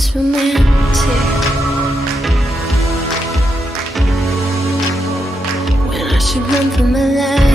It's romantic. When I should run from the light.